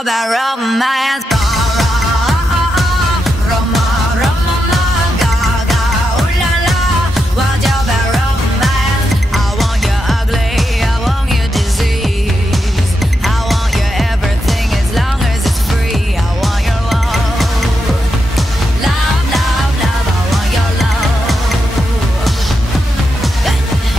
about romance.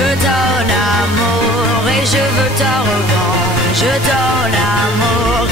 Je donne amour et je veux te revendre. Je donne amour.